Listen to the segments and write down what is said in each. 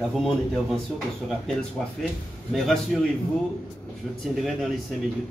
qu'avant mon intervention, que ce rappel soit fait. Mais rassurez-vous, je tiendrai dans les cinq minutes.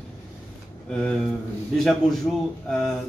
Euh, déjà, bonjour à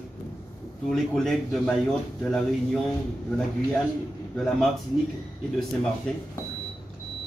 tous les collègues de Mayotte, de la Réunion, de la Guyane, de la Martinique et de Saint-Martin.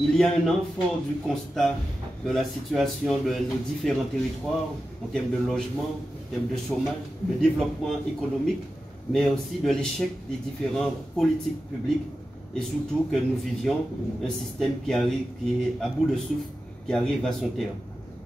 Il y a un an, fort du constat de la situation de nos différents territoires en termes de logement, en termes de chômage, de développement économique, mais aussi de l'échec des différentes politiques publiques et surtout que nous vivions un système qui, arrive, qui est à bout de souffle, qui arrive à son terme.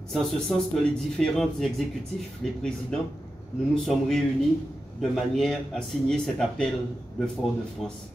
C'est en ce sens que les différents exécutifs, les présidents, nous nous sommes réunis de manière à signer cet appel de Fort-de-France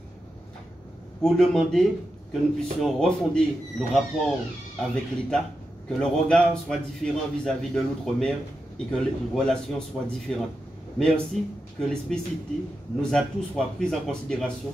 pour demander que nous puissions refonder nos rapports avec l'État, que le regard soit différent vis-à-vis -vis de l'outre-mer et que les relations soient différentes, mais aussi que les spécificités, nos atouts soient pris en considération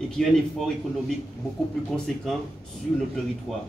et qu'il y ait un effort économique beaucoup plus conséquent sur nos territoires.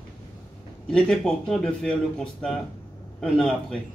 Il est important de faire le constat un an après,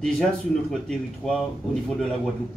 déjà sur notre territoire au niveau de la Guadeloupe.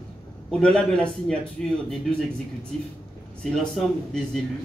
Au-delà de la signature des deux exécutifs, c'est l'ensemble des élus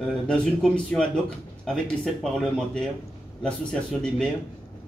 euh, dans une commission ad hoc avec les sept parlementaires, l'association des maires.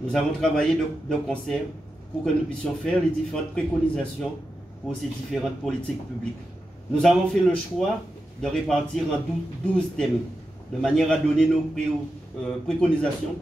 Nous avons travaillé de concert pour que nous puissions faire les différentes préconisations pour ces différentes politiques publiques. Nous avons fait le choix de répartir en 12 thèmes, de manière à donner nos euh, préconisations,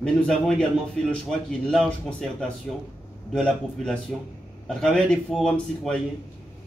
mais nous avons également fait le choix qu'il y ait une large concertation de la population à travers des forums citoyens,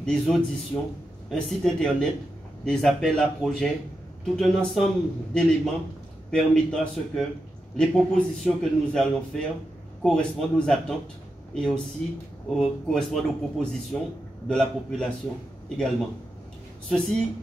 des auditions, un site internet, des appels à projets, tout un ensemble d'éléments permettant ce que les propositions que nous allons faire correspondent aux attentes et aussi correspondent aux propositions de la population également. Ceci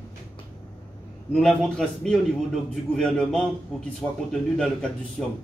nous l'avons transmis au niveau du gouvernement pour qu'il soit contenu dans le cadre du SIOM.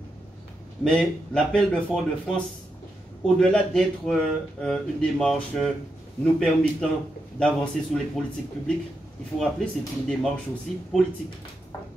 Mais l'appel de Fort-de-France, au-delà d'être euh, euh, une démarche nous permettant d'avancer sur les politiques publiques, il faut rappeler c'est une démarche aussi politique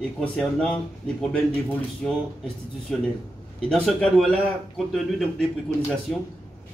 et concernant les problèmes d'évolution institutionnelle. Et dans ce cadre-là, compte tenu des préconisations,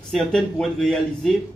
certaines pourront être réalisées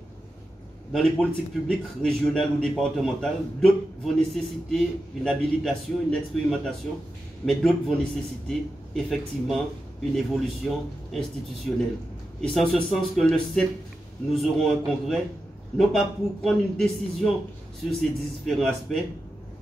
dans les politiques publiques régionales ou départementales, d'autres vont nécessiter une habilitation, une expérimentation, mais d'autres vont nécessiter effectivement une évolution institutionnelle. Et c'est en ce sens que le 7, nous aurons un congrès, non pas pour prendre une décision sur ces différents aspects,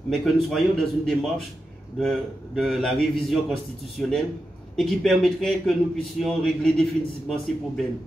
mais que nous soyons dans une démarche de, de la révision constitutionnelle et qui permettrait que nous puissions régler définitivement ces problèmes.